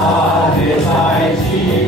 아주잘 지.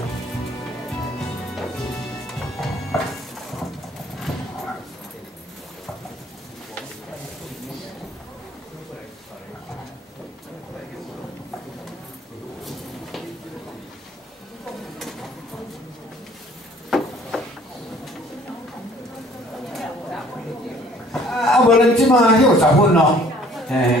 无咱即马休十分咯，嘿。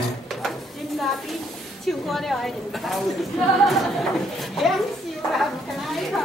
金拉比唱歌了爱人家，享受啦，开放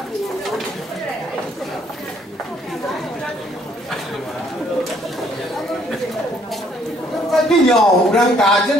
你哦，有人甲即个。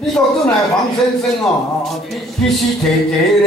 美国转来黄先生哦，哦，必必须摕摕迄个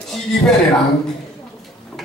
CD 片的人，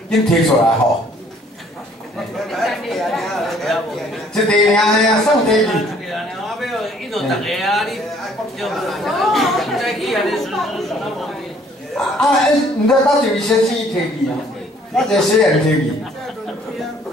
紧摕出来吼。一地尔尔送地去。我要一路逐个啊，啊无？啊啊！毋知倒一位先生摕去啊？哪一个小人摕去？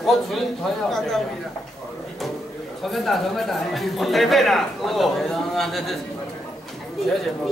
我全台啊！传个大，传个大。台北啦，哦，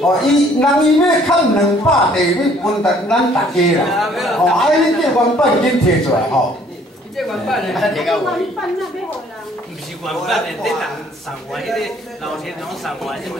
哦，伊人伊要砍两百地，要分咱咱大家啦。哦，啊，你这原本紧摕出来吼。这原本的，他摕到位。办那要回人。唔是原本的，你当上完迄个。老天龙上完，因为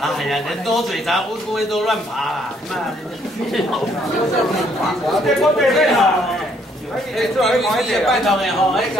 哎呀，人多嘴杂，乌龟都乱爬啦，妈的。我这我这边啊。哎，做一个。拜托的吼，哎，加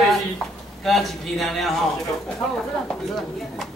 加一片两两吼。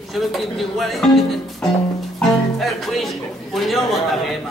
什么金条我哩？哎，分分享无大家嘛。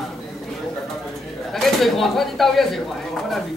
大家坐看，看你到底坐看，我那边。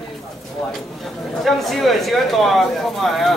想收的收得大，看卖啊。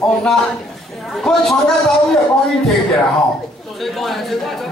哦，那我传到到尾啊，讲伊摕起来吼，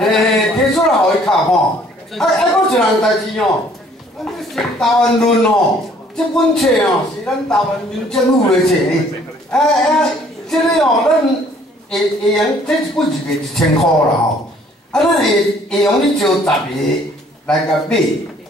诶，摕出来互伊卡吼。啊啊，搁一项代志哦，咱这新台湾论哦，这本册哦是咱台湾民政府的册呢。啊啊，这个哦，咱会会用这一本是个一千块啦吼。啊，咱会会用你招十个来甲买，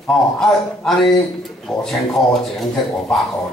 吼啊，安尼五千块一人才五百块尔，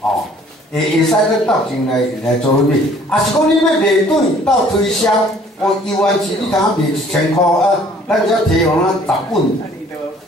吼。会会使咱斗阵来来做买，啊是讲你要卖短到推销，我一万是你通卖一千块啊，咱才提互咱十本，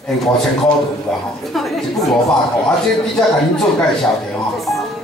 诶五千块就有啦吼，一本五百块，啊这你才甲恁做介绍着吼，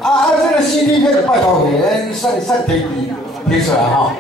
啊啊这个 CD 片拜托你，咱送送提提提出来吼。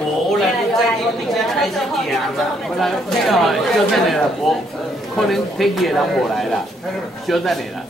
无啦，你再叫你再开始行啦。不然那个小等下啦，无可能飞机的人无来啦，小等下啦，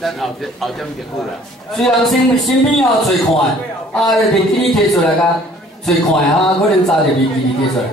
等后点后点结束啦。虽然身身边哦最看，啊面记你摕出来甲最看啊，可能早就面记你摕出来。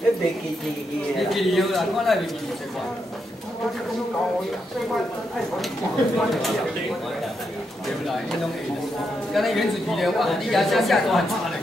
你袂记记记，你记了啦，我来袂记这款。刚才原子记了，我你也下下都很差的。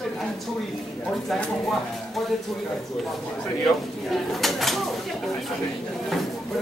拢习惯。处理，我知影我，我在处理来做。是哦。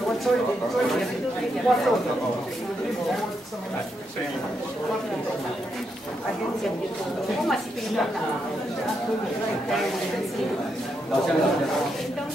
我做做，我做就好。我嘛是平常啦。老乡，老乡。我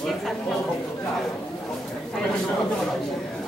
上个背，要不要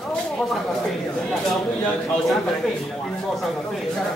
考察个背？我上个背，上个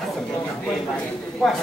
背，我还是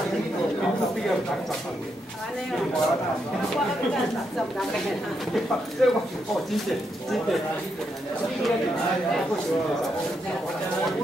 考个背要难找的。安尼哦，我还比较难找难的。这我哦，真的，真的。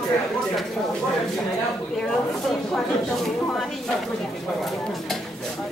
对了，这款都没欢喜。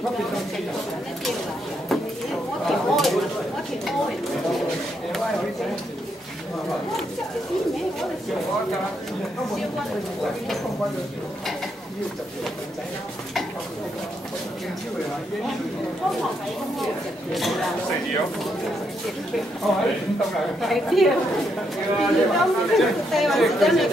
我平常我唔的系咪先，你唔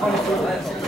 好意思。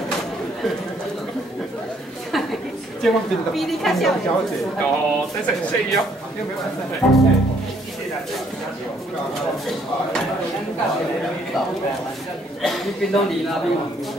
比你较小姐。哦，这是谁呀？你边度离哪边？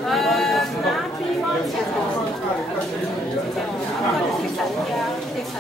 呃，哪边我吃过。我去参加，去参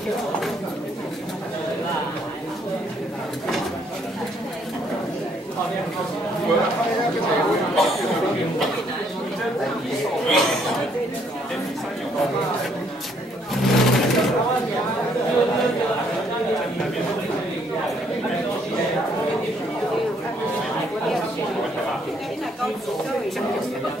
加，去哪边介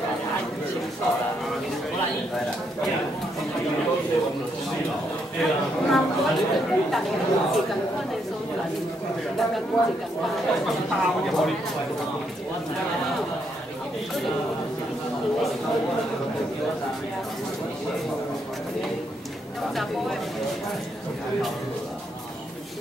绍？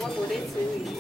我冇得注意，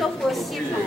都过心了，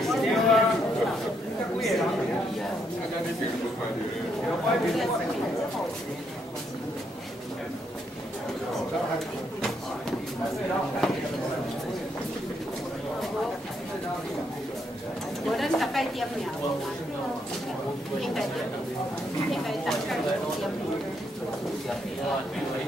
嗯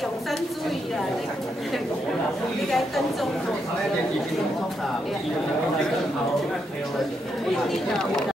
共产主啊！你你该。